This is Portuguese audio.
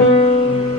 Música